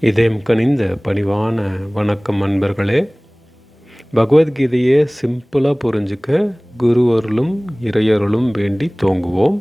இதயம் கனிந்த பணிவான வணக்கம் அன்பர்களே. பகவத்கீதையை சிம்பிளாக புரிஞ்சுக்க குருவருளும் இறையருளும் வேண்டி தோங்குவோம்.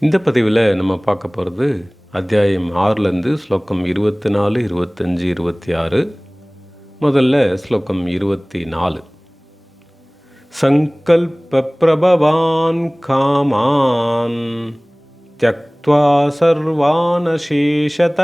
இந்த பதிவில் நம்ம பார்க்க போகிறது அத்தியாயம் ஆறுலேருந்து ஸ்லோகம் இருபத்தி நாலு இருபத்தஞ்சி இருபத்தி ஆறு முதல்ல ஸ்லோகம் இருபத்தி நாலு சங்கல்ப பிரபவான் காமான் தியக்வா சர்வானசேஷத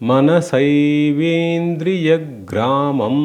மனசைவேந்திரியகிராமம்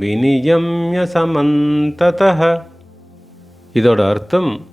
வினியம்ய சமந்ததக இதோட அர்த்தம்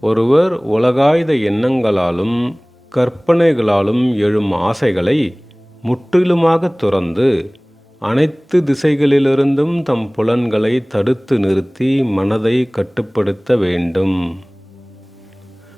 ஒருவர் உலகாயுத எண்ணங்களாலும் கற்பனைகளாலும் எழும் ஆசைகளை முற்றிலுமாக துறந்து அனைத்து திசைகளிலிருந்தும் தம் புலன்களை தடுத்து நிறுத்தி மனதை கட்டுப்படுத்த வேண்டும்.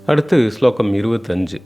அடுத்து ஸ்லோகம் இருபத்தஞ்சு.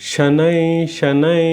ஷனை ஷனைருபரமேத்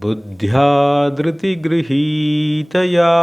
புத்தியா திருதி கிரகீதயா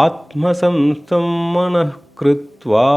ஆத்மசம்ஸ்தம் மனः கிருத்வா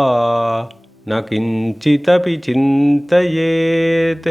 ந கிஞ்சிதபி சிந்தையேத்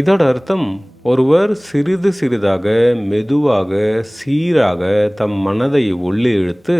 இதோட அர்த்தம் ஒருவர் சிறிது சிறிதாக மெதுவாக சீராக தம் மனதை உள்ளே இழுத்து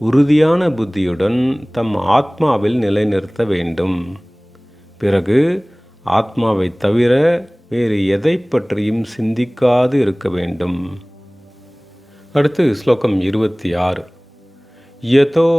உறுதியான புத்தியுடன் தம் ஆத்மாவில் நிலைநிறுத்த வேண்டும். பிறகு ஆத்மாவை தவிர வேறு எதை பற்றியும் சிந்திக்காது இருக்க வேண்டும். அடுத்து ஸ்லோகம் இருபத்தி ஆறு யதோ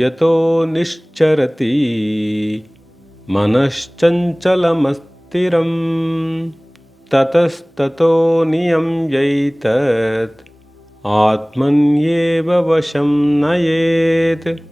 யதோ நிஷ்சரதி மனச்சஞ்சலமஸ்திரம் ததஸ்ததோ நியம் எய்தத் ஆத்மன்யேவ வசம் நயேத்.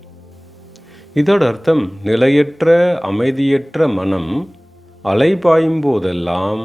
இதோட அர்த்தம் நிலையற்ற அமைதியற்ற மனம் அலைபாயும் போதெல்லாம்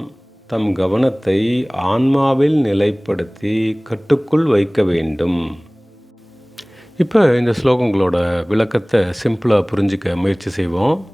தம் கவனத்தை ஆன்மாவில் நிலைப்படுத்தி கட்டுக்குள் வைக்க வேண்டும். இப்போ இந்த ஸ்லோகங்களோட விளக்கத்தை சிம்பிளாக புரிஞ்சிக்க முயற்சி செய்வோம்.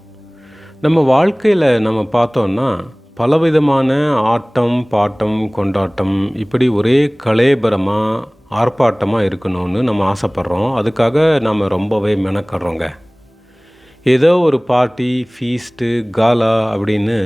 நம்ம வாழ்க்கையில் நம்ம பார்த்தோன்னா பலவிதமான ஆட்டம் பாட்டம் கொண்டாட்டம் இப்படி ஒரே கலேபரமாக ஆர்ப்பாட்டமாக இருக்கணும்னு நம்ம ஆசைப்பட்றோம். அதுக்காக நம்ம ரொம்பவே மெனக்கடுறோங்க. ஏதோ ஒரு பார்ட்டி ஃபீஸ்ட்டு காலா அப்படின்னு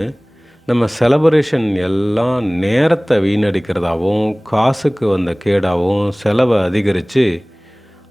நம்ம செலப்ரேஷன் எல்லாம் நேரத்தை வீணடிக்கிறதாகவும் காசுக்கு வந்த கேடாகவும் செலவை அதிகரித்து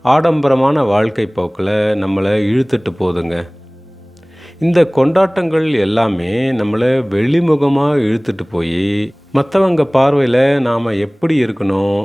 ஆடம்பரமான வாழ்க்கை போக்கில் நம்மளை இழுத்துட்டு போதுங்க இந்த கொண்டாட்டங்கள் எல்லாமே நம்மளை வெளிமுகமாக இழுத்துட்டு போய் மற்றவங்க பார்வையில் நாம் எப்படி இருக்கணும்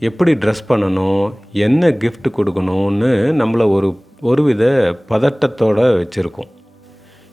எப்படி ட்ரெஸ் பண்ணணும் என்ன கிஃப்ட் கொடுக்கணும்னு நம்மளை ஒரு ஒருவித பதட்டத்தோடு வச்சுருக்கோம்.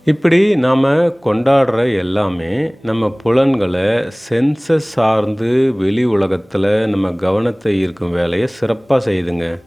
இப்படி நாம் கொண்டாடுற எல்லாமே நம்ம புலன்களை சென்சஸ் சார்ந்து வெளி உலகத்தில் நம்ம கவனத்தை ஈர்க்கும் வேலையை சிறப்பாக செய்யுதுங்க.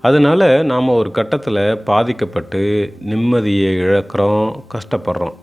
அதனால் நாம் ஒரு கட்டத்தில் பாதிக்கப்பட்டு நிம்மதியை இழக்கிறோம் கஷ்டப்படுறோம்.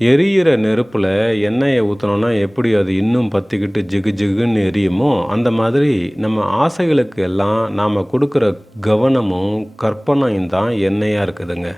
எரியிற நெருப்பில் எண்ணெயை ஊற்றினோன்னா எப்படி அது இன்னும் பற்றிக்கிட்டு ஜிகு ஜிகுன்னு எரியுமோ அந்த மாதிரி நம்ம ஆசைகளுக்கு எல்லாம் நாம் கொடுக்குற கவனமும் கற்பனையும் தான் எண்ணெயாக இருக்குதுங்க.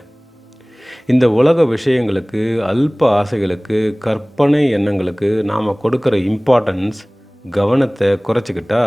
இந்த உலக விஷயங்களுக்கு அல்ப ஆசைகளுக்கு கற்பனை எண்ணங்களுக்கு நாம் கொடுக்குற இம்பார்ட்டன்ஸ் கவனத்தை குறைச்சிக்கிட்டா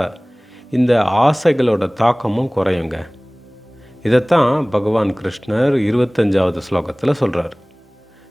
இந்த ஆசைகளோட தாக்கமும் குறையுங்க. இதைத்தான் பகவான் கிருஷ்ணர் இருபத்தஞ்சாவது ஸ்லோகத்தில் சொல்கிறார்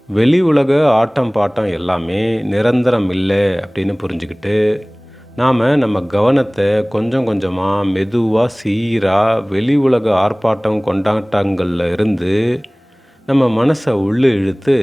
வெளி உலக ஆட்டம் பாட்டம் எல்லாமே நிரந்தரம் இல்லை அப்படின்னு புரிஞ்சுக்கிட்டு நாம் நம்ம கவனத்தை கொஞ்சம் கொஞ்சமாக மெதுவாக சீராக வெளி உலக ஆர்ப்பாட்டம் கொண்டாட்டங்களில் இருந்து நம்ம மனசை உள்ளே இழுத்து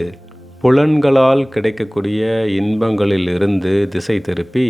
புலன்களால் கிடைக்கக்கூடிய இன்பங்களில் இருந்து திசை திருப்பி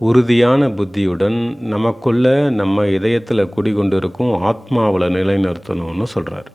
உறுதியான புத்தியுடன் நமக்குள்ள நம்ம இதயத்தில் குடிகொண்டிருக்கும் ஆத்மாவில் நிலைநிறுத்தணும்னு சொல்கிறார்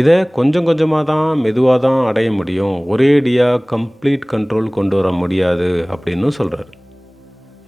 இதை கொஞ்சம் கொஞ்சமாக தான் மெதுவாக தான் அடைய முடியும். ஒரேடியாக கம்ப்ளீட் கண்ட்ரோல் கொண்டு வர முடியாது அப்படின்னு சொல்கிறார்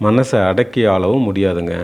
மனசை அடக்கி ஆளவும் முடியாதுங்க.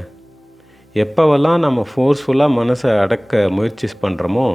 எப்போவெல்லாம் நம்ம ஃபோர்ஸ்ஃபுல்லாக மனசை அடக்க முயற்சி பண்ணுறோமோ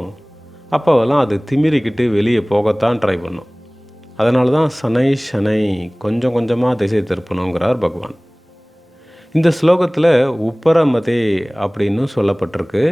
அப்போவெல்லாம் அது திமிரிக்கிட்டு வெளியே போகத்தான் ட்ரை பண்ணும். அதனால தான் சனை சனை கொஞ்சம் கொஞ்சமாக திசை திருப்பணுங்கிறார் பகவான். இந்த ஸ்லோகத்தில் உப்பரமதே அப்படின்னு சொல்லப்பட்டிருக்கு.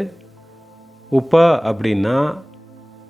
உப்ப அப்படின்னா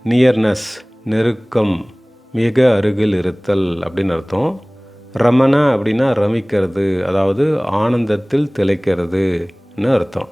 நியர்னஸ் நெருக்கம் மிக அருகில் இருத்தல் அப்படின்னு அர்த்தம். ரமண அப்படின்னா ரமிக்கிறது அதாவது ஆனந்தத்தில் திளைக்கிறதுன்னு அர்த்தம்.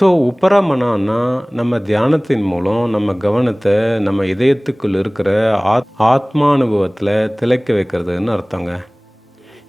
ஸோ உப்பரமணான்னா நம்ம தியானத்தின் மூலம் நம்ம கவனத்தை நம்ம இதயத்துக்குள் இருக்கிற ஆத் ஆத்மானுபவத்தில் திளைக்க வைக்கிறதுன்னு அர்த்தங்க.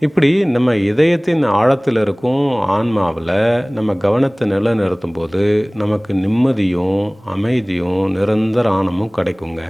இப்படி நம்ம இதயத்தின் ஆழத்தில் இருக்கும் ஆன்மாவில் நம்ம கவனத்தை நிலைநிறுத்தும் போது நமக்கு நிம்மதியும் அமைதியும் நிரந்தர ஆனமும் கிடைக்குங்க.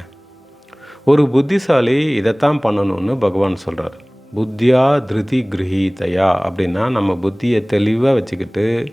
ஒரு புத்திசாலி இதைத்தான் பண்ணணும்னு பகவான் சொல்கிறார் புத்தியா திருதி கிரகீதையா அப்படின்னா நம்ம புத்தியை தெளிவாக வச்சுக்கிட்டு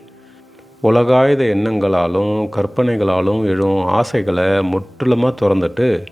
உலகாயுத எண்ணங்களாலும் கற்பனைகளாலும் எழும் ஆசைகளை முற்றிலுமாக திறந்துட்டு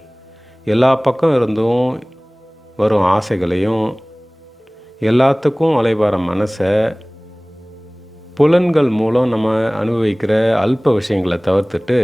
எல்லா பக்கம் இருந்தும் வரும் ஆசைகளையும் எல்லாத்துக்கும் அலைவார மனசை புலன்கள் மூலம் நம்ம அனுபவிக்கிற அல்ப விஷயங்களை தவிர்த்துட்டு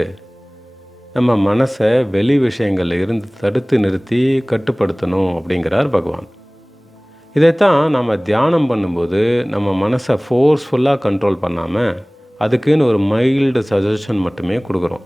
நம்ம மனசை வெளி விஷயங்களில் இருந்து தடுத்து நிறுத்தி கட்டுப்படுத்தணும் அப்படிங்கிறார் பகவான். இதைத்தான் நம்ம தியானம் பண்ணும்போது நம்ம மனசை ஃபோர்ஸ்ஃபுல்லாக கண்ட்ரோல் பண்ணாமல் அதுக்குன்னு ஒரு மைல்டு சஜஷன் மட்டுமே கொடுக்குறோம்.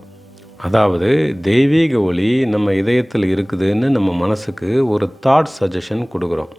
அதாவது தெய்வீக ஒளி நம்ம இதயத்தில் இருக்குதுன்னு நம்ம மனசுக்கு ஒரு தாட் சஜஷன் கொடுக்குறோம்.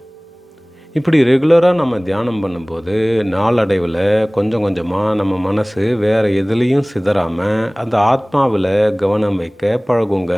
இப்படி ரெகுலராக நம்ம தியானம் பண்ணும்போது நாளடைவில் கொஞ்சம் கொஞ்சமாக நம்ம மனசு வேறு எதுலேயும் சிதறாமல் அந்த ஆத்மாவில் கவனம் வைக்க பழகுங்க.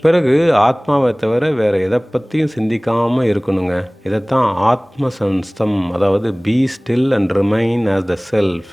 பிறகு ஆத்மாவை தவிர வேறு எதை பற்றியும் சிந்திக்காமல் இருக்கணுங்க. இதைத்தான் ஆத்ம சம்ஸ்தம் அதாவது be still and remain as the self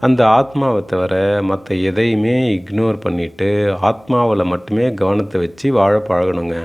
அந்த ஆத்மாவை தவிர மற்ற எதையுமே இக்னோர் பண்ணிவிட்டு ஆத்மாவில் மட்டுமே கவனத்தை வச்சு வாழ பழகணுங்க.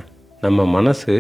நம்ம மனசு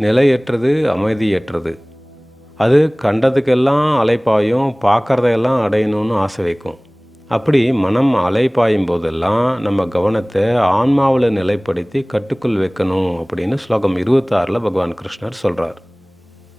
நிலையற்றது அமைதியற்றது. அது கண்டதுக்கெல்லாம் அலைப்பாயும் பார்க்குறதையெல்லாம் அடையணும்னு ஆசை வைக்கும். அப்படி மனம் அலைப்பாயும் போதெல்லாம் நம்ம கவனத்தை ஆன்மாவில் நிலைப்படுத்தி கட்டுக்குள் வைக்கணும் அப்படின்னு ஸ்லோகம் இருபத்தாறில் பகவான் கிருஷ்ணர் சொல்கிறார்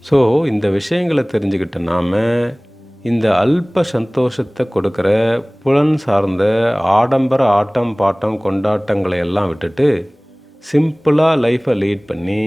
ஸோ இந்த விஷயங்களை தெரிஞ்சுக்கிட்ட நாம் இந்த அல்ப சந்தோஷத்தை கொடுக்குற புலன் சார்ந்த ஆடம்பர ஆட்டம் பாட்டம் கொண்டாட்டங்களை எல்லாம் விட்டுட்டு சிம்பிளாக லைஃப்பை லீட் பண்ணி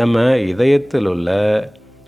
நம்ம இதயத்தில் உள்ள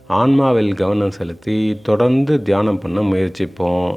ஆன்மாவில் கவனம் செலுத்தி தொடர்ந்து தியானம் பண்ண முயற்சிப்போம்.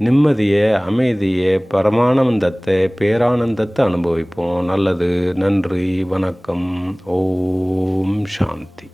நிம்மதியை அமைதியை பரமானந்தத்தை பேரானந்தத்தை அனுபவிப்போம். நல்லது நன்றி வணக்கம். ஓம் சாந்தி.